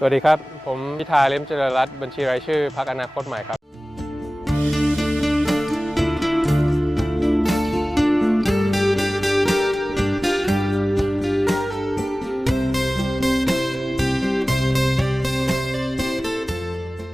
สวัสดีครับ ผมพิธาเล้มเจริญรัตน์บัญชีรายชื่อพรรคอนาคตใหม่ครับ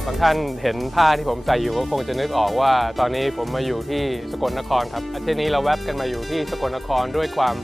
บางท่านเห็นผ้าที่ผมใส่อยู่ก็คงจะนึกออกว่า ตอนนี้ผมมาอยู่ที่สกลนครครับอาทิตย์นี้เราแวบกันมาอยู่ที่สกลนครด้วยความ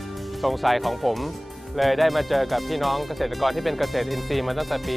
สงสัยของผม เลยได้มาเจอกับพี่น้องเกษตรกรที่เป็นเกษตรอินทรีย์มาตั้งแต่ปี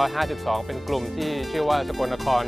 2552 เป็นกลุ่มที่ชื่อว่าสกลนคร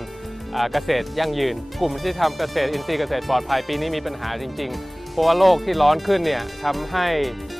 เกษตรยั่งยืน กลุ่มที่ทำเกษตรอินทรีย์เกษตรปลอดภัยปีนี้มีปัญหาจริง ๆ เพราะว่าโลกที่ร้อนขึ้นเนี่ยทำให้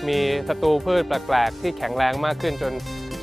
มีศัตรูพืชแปลกๆที่แข็งแรงมากขึ้นจน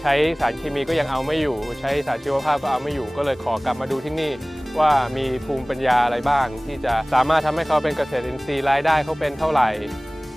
ใช้สารเคมีก็ยังเอาไม่อยู่ ใช้สารชีวภาพก็เอาไม่อยู่ ก็เลยขอกลับมาดูที่นี่ว่ามีภูมิปัญญาอะไรบ้าง ที่จะสามารถทำให้เขาเป็นเกษตรอินทรีย์รายได้เขาเป็นเท่าไหร่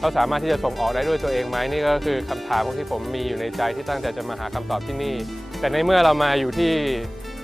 เขาสามารถที่จะส่งออกได้ด้วยตัวเองไหมนี่ก็คือคำถามที่ผมมีอยู่ในใจที่ตั้งใจจะมาหาคำตอบที่นี่ แต่ในเมื่อเรามาอยู่ที่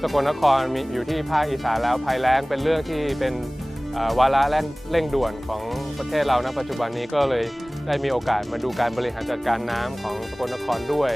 สกลนครมีอยู่ที่ภาคอีสานแล้วภัยแล้งเป็นเรื่องที่เป็นวาระเร่งด่วนของประเทศเราณปัจจุบันนี้ก็เลยได้มีโอกาสมาดูการบริหารจัดการน้ำของสกลนครด้วย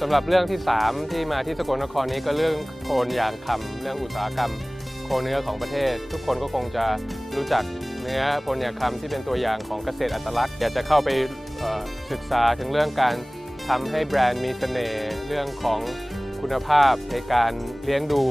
สำหรับเรื่องที่ 3 ที่มาที่สกลนครนี้ก็เรื่องโคนยางคำเรื่องอุตสาหกรรมโคเนื้อของประเทศ ทุกคนก็คงจะรู้จัก เนื้อโพนยาคำที่เป็นตัวอย่างของเกษตรอัตลักษณ์อยากจะเข้าไปศึกษาถึงเรื่องการทำให้แบรนด์มีเสน่ห์เรื่องของคุณภาพในการเลี้ยงดู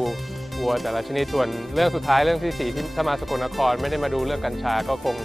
วัวแต่ละชนิดส่วนเรื่องสุดท้ายเรื่องที่สี่ที่ถ้ามาสกลนครไม่ได้มาดูเรื่องกัญชาก็คง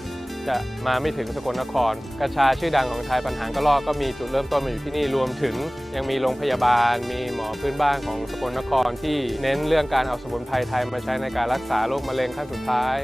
จะมาไม่ถึงสกลนคร กระชาชื่อดังของไทยปัญหากระลอกก็มีจุดเริ่มต้นมาอยู่ที่นี่รวมถึง ยังมีโรงพยาบาล มีหมอพื้นบ้านของสกลนคร ที่เน้นเรื่องการเอาสมุนไพรไทยมาใช้ในการรักษาโรคมะเร็งขั้นสุดท้าย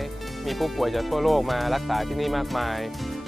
มีผู้ป่วยจากทั่วโลกมารักษาที่นี่มากมาย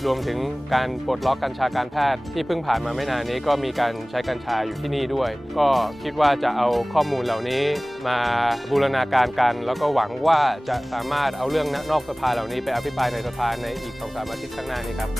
รวมถึงการปลดล็อกกัญชาการแพทย์ที่เพิ่งผ่านมาไม่นานนี้ก็มีการใช้กัญชาอยู่ที่นี่ด้วย ก็คิดว่าจะเอาข้อมูลเหล่านี้มาบูรณาการกัน แล้วก็หวังว่าจะสามารถเอาเรื่องนอกสภาเหล่านี้ไปอภิปรายในสภาในอีก2-3อาทิตย์ข้างหน้านี้ครับ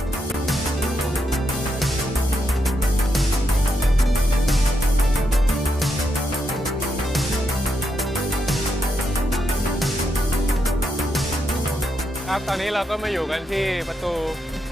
ครับ ตอนนี้เราก็มาอยู่กันที่ประตู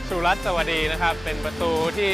สุรัตน์สวัสดีนะครับ เป็นประตูที่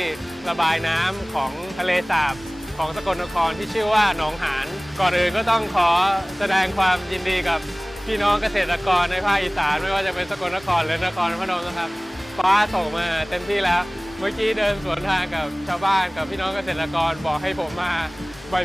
ระบายน้ำของทะเลสาบของสกลนครที่ชื่อว่าหนองหานก่อนอื่นก็ต้องขอแสดงความยินดีกับพี่น้องเกษตรกรในภาคอีสานไม่ว่าจะเป็นสกลนครหรือนครพนมนะครับฟ้าส่งมาเต็มที่แล้ว เมื่อกี้เดินสวนทางกับชาวบ้านกับพี่น้องเกษตรกรบอกให้ผมมา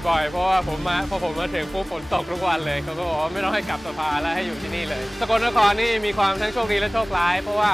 บ่อยๆ เพราะว่าผมมาพอผมมาถึงปุ๊บฝนตกทุกวันเลยเขาก็บอกว่าไม่ต้องให้กลับสภาแล้วให้อยู่ที่นี่เลย สกลนครนี่มีความทั้งโชคดีและโชคร้าย เพราะว่า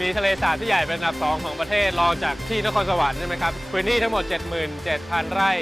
มีทะเลสาบที่ใหญ่เป็นอันดับสองของประเทศรองจากที่นครสวรรค์ใช่ไหมครับพื้นที่ทั้งหมด 77,000 ไร่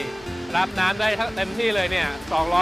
รับน้ำได้ทั้งเต็มที่เลยเนี่ย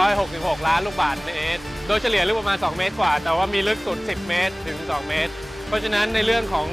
266 ล้านลูกบาศก์เมตร โดยเฉลี่ยลึกประมาณ 2 เมตรกว่า แต่ว่ามีลึกสุด 10 เมตรถึง 2 เมตร เพราะฉะนั้นในเรื่องของ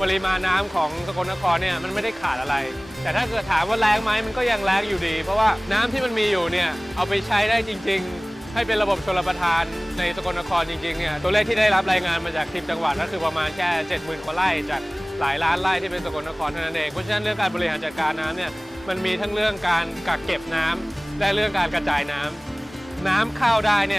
ปริมาณน้ำของสกลนครเนี่ยมันไม่ได้ขาดอะไร แต่ถ้าเกิดถามว่าแรงไหมมันก็ยังแรงอยู่ดี เพราะว่าน้ำที่มันมีอยู่เนี่ยเอาไปใช้ได้จริง ๆ ให้เป็นระบบชลประทานในสกลนครจริงๆเนี่ยตัวเลขที่ได้รับรายงานมาจากทีมจังหวัดก็คือประมาณแค่ 70,000กว่าไร่จากหลายล้านไร่ที่เป็นสกลนครเท่านั้นเองเพราะฉะนั้นเรื่องการบริหารจัดการน้ำเนี่ยมันมีทั้งเรื่องการกักเก็บน้ำและเรื่องการกระจายน้ำน้ำเข้าได้เนี่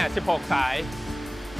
ย 16 สาย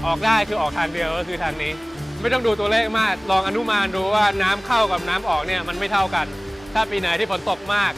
ออกได้คือออกทางเดียวก็คือทางนี้ ไม่ต้องดูตัวเลขมากลองอนุมานดูว่าน้ำเข้ากับน้ำออกเนี่ยมันไม่เท่ากัน ถ้าปีไหนที่ฝนตกมาก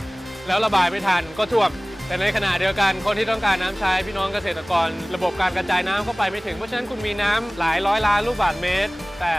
แล้วระบายไม่ทันก็ท่วม แต่ในขณะเดียวกันคนที่ต้องการน้ำใช้พี่น้องเกษตรกร ระบบการกระจายน้ำเข้าไปไม่ถึง เพราะฉะนั้นคุณมีน้ำหลายร้อยล้านลูกบาศก์เมตร แต่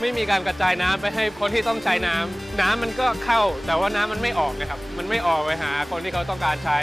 ไม่มีการกระจายน้ำไปให้คนที่ต้องใช้น้ำน้ำมันก็เข้า แต่ว่าน้ำมันไม่ออกนะครับมันไม่ออกไปหาคนที่เขาต้องการใช้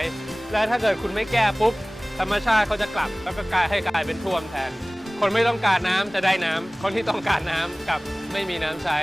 และถ้าเกิดคุณไม่แก้ปุ๊บธรรมชาติเขาจะกลับแล้วก็กลายให้กลายเป็นท่วมแทน คนไม่ต้องการน้ำจะได้น้ำคนที่ต้องการน้ำกับไม่มีน้ำใช้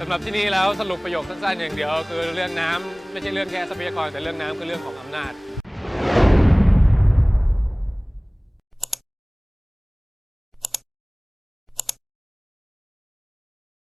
สำหรับที่นี่แล้วสรุปประโยคสั้นๆอย่างเดียวคือเรื่องน้ำไม่ใช่เรื่องแค่ทรัพยากรแต่เรื่องน้ำคือเรื่องของอำนาจ